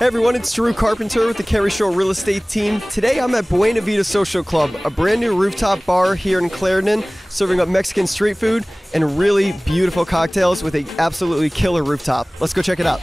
Hey everyone, it's Drew Carpenter with the Keri Shull Real Estate Team. Today I'm at Buena Vida Social Club, a brand new rooftop bar here in Clarendon, serving up Mexican street food and really beautiful cocktails with an absolutely killer rooftop. Let's go check it out.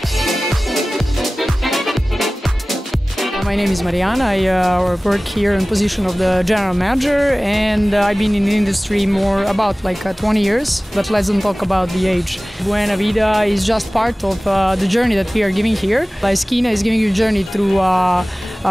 My name is Mariana. I uh, work here in position of the general manager, and uh, I've been in the industry more about like uh, 20 years. But let's don't talk about the age. Buena Vida is just part of uh, the journey that we are giving here. La Esquina is giving you a journey through uh,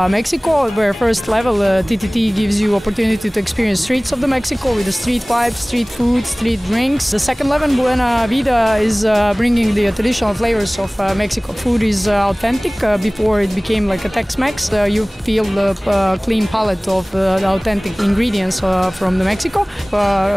Mexico, where first level uh, TTT gives you opportunity to experience streets of the Mexico with the street vibes, street food, street drinks. The second level, Buena Vida, is uh, bringing the traditional flavors of uh, Mexico. Food is uh, authentic uh, before it became like a Tex-Mex. you feel the clean palate of the authentic ingredients from the Mexico.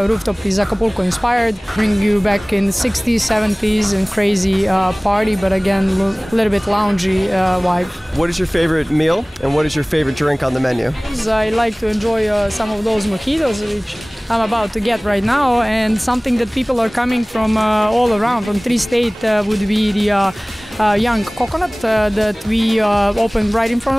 rooftop is Acapulco inspired, bring you back in the 60s, 70s, and crazy party, but again, a little bit loungy vibe. What is your favorite meal? And what is your favorite drink on the menu? I like to enjoy uh, some of those mojitos, which I'm about to get right now, and something that people are coming from uh, all around, from three states, uh, would be the uh, Uh, young coconut uh, that we uh, open right in front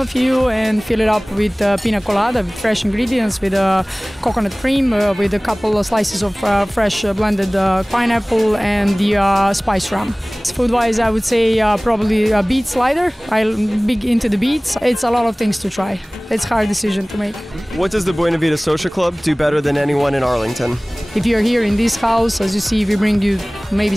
of you and fill it up with uh, pina colada, with fresh ingredients, with uh, coconut cream, with a couple of slices of fresh blended pineapple and the spice rum. Food-wise, I would say probably a beet slider. I'm big into the beets. It's a lot of things to try. It's a hard decision to make. What does the Buena Vida Social Club do better than anyone in Arlington? If you're here in this house, as you see, we bring you maybe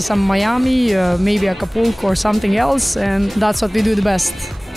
some Miami, uh, maybe Acapulco or something else, and that's what we do the best.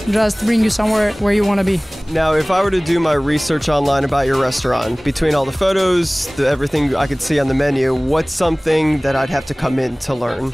Just bring you somewhere where you want to be. Now, if I were to do my research online about your restaurant, between all the photos, the, everything I could see on the menu, what's something that I'd have to come in to learn?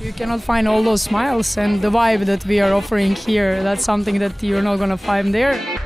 You cannot find all those smiles and the vibe that we are offering here. That's something that you're not going to find there.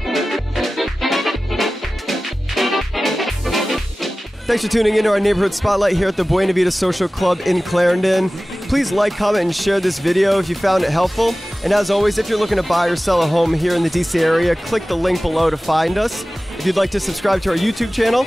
Thanks for tuning in to our neighborhood spotlight here at the Buena Vida Social Club in Clarendon. Please like, comment, and share this video if you found it helpful. And as always, if you're looking to buy or sell a home here in the DC area, click the link below to find us. If you'd like to subscribe to our YouTube channel,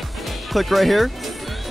click right here.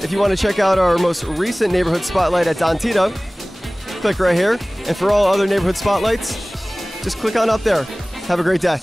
If you want to check out our most recent neighborhood spotlight at Don Tito, click right here. And for all other neighborhood spotlights, just click on up there. Have a great day.